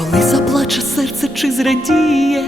Коли заплаче серце чи зрадіє,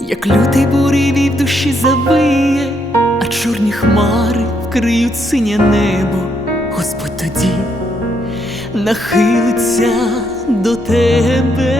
як лютий буревій в душі завиє, а чорні хмари вкриють синє небо, Господь тоді нахилиться до тебе,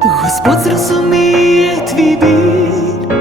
Господь зрозуміє твій біль,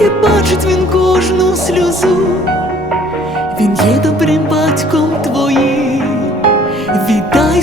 і бачить він кожну сльозу,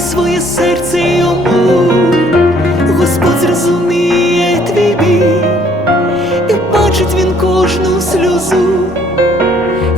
своє серце йому, Господь зрозуміє твій біль, і бачить він кожну сльозу,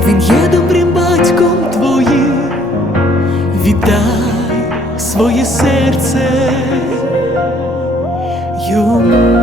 він є добрим батьком твоїм, віддай своє серце йому.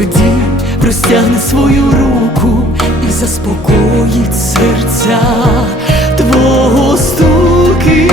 Тоді простягне свою руку і заспокоїть серця твого стуки.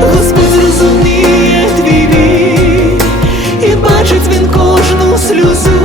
Господь зрозуміє твій біль, і бачить він кожну сльозу.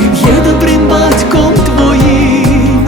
Він є добрим батьком твоїм,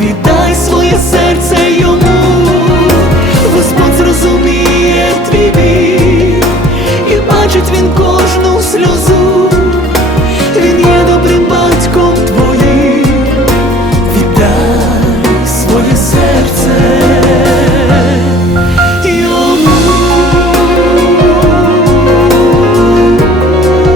віддай своє серце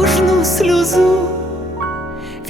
кожну сльозу.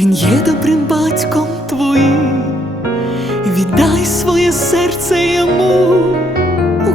Він є добрим батьком твоїм. Віддай своє серце йому,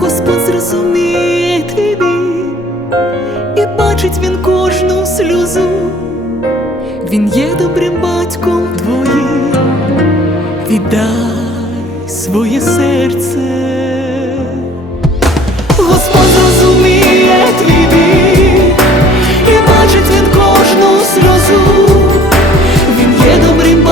Господь зрозуміє біль, і бачить він кожну сльозу, він є добрим батьком твоїм, віддай своє серце.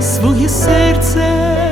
Своє серце